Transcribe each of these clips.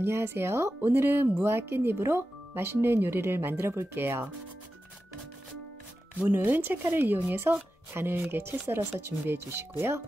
안녕하세요. 오늘은 무와 깻잎으로 맛있는 요리를 만들어 볼게요. 무는 채칼을 이용해서 가늘게 채 썰어서 준비해 주시고요.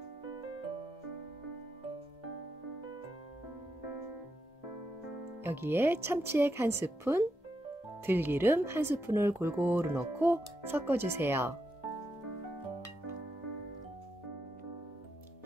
여기에 참치액 한 스푼, 들기름 한 스푼을 골고루 넣고 섞어주세요.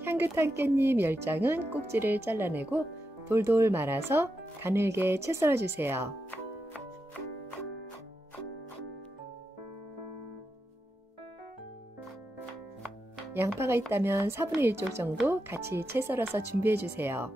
향긋한 깻잎 10장은 꼭지를 잘라내고 돌돌 말아서 가늘게 채 썰어주세요. 양파가 있다면 4분의 1쪽 정도 같이 채 썰어서 준비해주세요.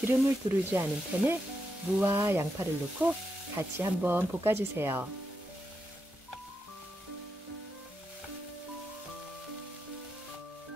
기름을 두르지 않은 팬에 무와 양파를 넣고 같이 한번 볶아주세요.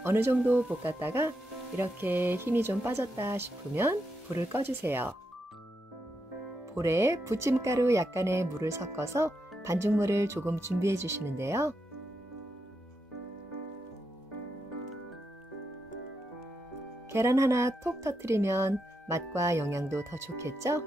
어느 정도 볶았다가 이렇게 힘이 좀 빠졌다 싶으면 불을 꺼주세요. 볼에 부침가루 약간의 물을 섞어서 반죽물을 조금 준비해 주시는데요. 계란 하나 톡 터트리면 맛과 영양도 더 좋겠죠?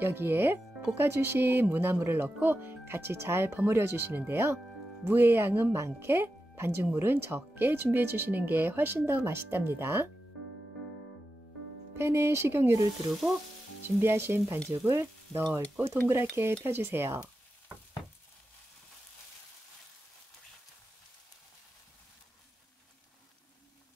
여기에 볶아주신 무나물을 넣고 같이 잘 버무려 주시는데요. 무의 양은 많게 반죽물은 적게 준비해 주시는 게 훨씬 더 맛있답니다. 팬에 식용유를 두르고 준비하신 반죽을 넓고 동그랗게 펴주세요.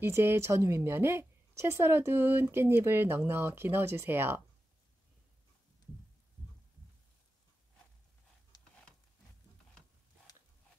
이제 전 윗면에 채 썰어둔 깻잎을 넉넉히 넣어주세요.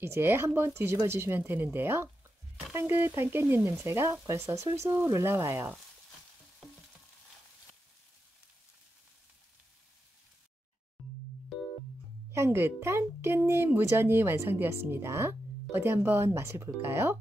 이제 한번 뒤집어 주시면 되는데요. 향긋한 깻잎 냄새가 벌써 솔솔 올라와요. 향긋한 깻잎 무전이 완성되었습니다. 어디 한번 맛을 볼까요?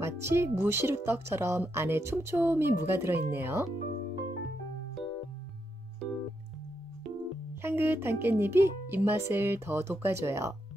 마치 무시루떡처럼 안에 촘촘히 무가 들어있네요. 향긋한 깻잎이 입맛을 더 돋궈줘요.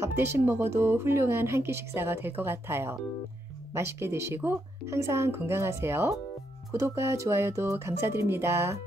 밥 대신 먹어도 훌륭한 한 끼 식사가 될 것 같아요. 맛있게 드시고 항상 건강하세요. 구독과 좋아요도 감사드립니다.